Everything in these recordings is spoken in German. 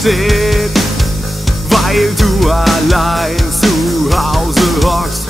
steht, weil du allein zu Hause hockst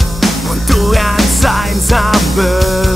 und du ganz einsam bist.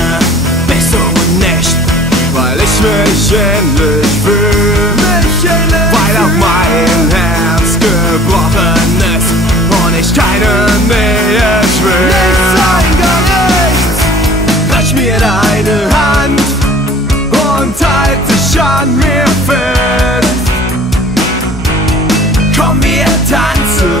Komm, wir tanzen,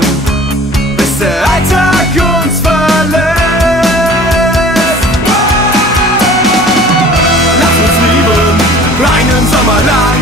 bis der Alltag uns verlässt. Lass uns lieben, einen Sommer lang.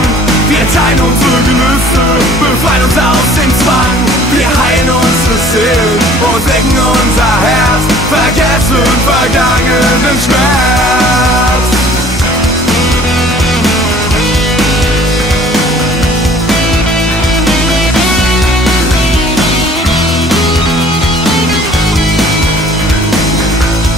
Wir teilen unsere Gelüste, befreien uns aus dem Zwang. Wir heilen unsere Seelen und wecken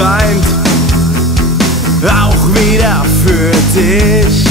scheint auch wieder für dich,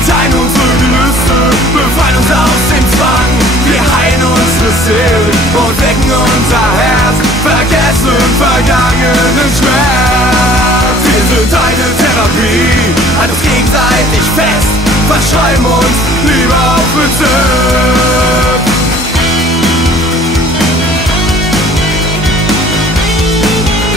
Wir teilen unsere Gelüste, befreien uns aus dem Zwang. Wir heilen unsere Seelen und wecken unser Herz, vergessen vergangenen Schmerz. Wir sind eine Therapie, halt uns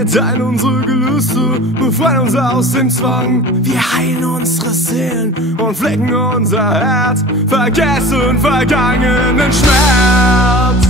Wir teilen unsere Gelüste, befreien uns aus dem Zwang. Wir heilen unsere Seelen und flecken unser Herz, vergessen vergangenen Schmerz.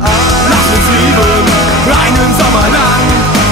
Lass uns lieben, einen Sommer lang.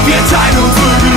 Wir teilen unsere Gelüste,